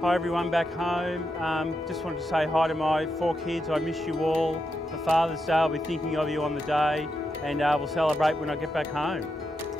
Hi everyone back home. Um, just wanted to say hi to my four kids. I miss you all. For Father's Day, I'll be thinking of you on the day and uh, we'll celebrate when I get back home.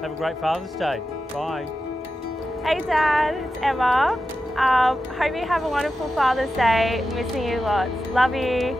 Have a great Father's Day. Bye. Hey Dad, it's Emma. Um, hope you have a wonderful Father's Day. Missing you lots. Love you.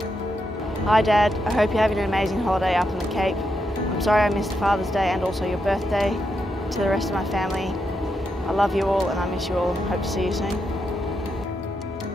Hi Dad, I hope you're having an amazing holiday up on the Cape. I'm sorry I missed Father's Day and also your birthday. To the rest of my family, I love you all and I miss you all. Hope to see you soon.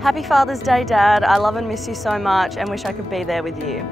Happy Father's Day, Dad. I love and miss you so much and wish I could be there with you.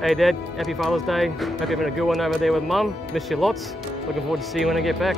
Hey Dad, happy Father's Day. Hope you're having a good one over there with Mum. Miss you lots. Looking forward to see you when I get back.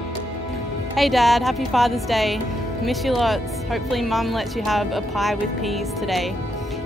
Hey Dad, happy Father's Day. Miss you lots. Hopefully Mum lets you have a pie with peas today.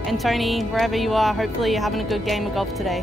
And Tony, wherever you are, hopefully you're having a good game of golf today.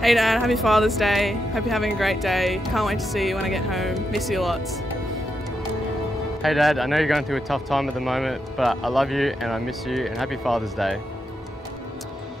Hey Dad, happy Father's Day. Hope you're having a great day. Can't wait to see you when I get home. Miss you lots. Hey Dad, I know you're going through a tough time at the moment, but I love you and I miss you and happy Father's Day.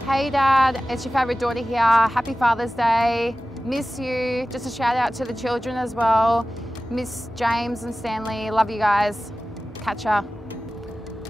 Hey Dad, it's your favourite daughter here. Happy Father's Day. Miss you. Just a shout out to the children as well. Miss James and Stanley. Love you guys. Catch ya.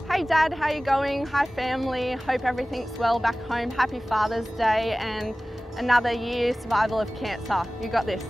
Hey Dad, how you going? Hi family. Hope everything's well back home. Happy Father's Day and another year survival of cancer. You got this.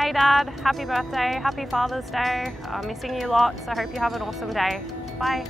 Hey Dad, happy birthday, happy Father's Day. I'm missing you lots. I hope you have an awesome day. Bye.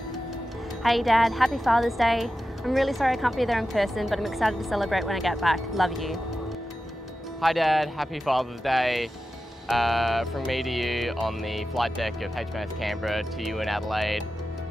Hey Dad, happy Father's Day. I'm really sorry I can't be there in person, but I'm excited to celebrate when I get back. Love you. Hi Dad, happy Father's Day. Uh, from me to you on the flight deck of HMAS Canberra to you in Adelaide.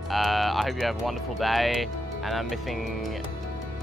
Uh, I hope you have a wonderful day and I'm missing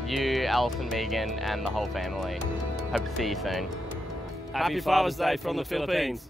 you, Alison, Megan and the whole family. Hope to see you soon. Happy Father's Day from the Philippines.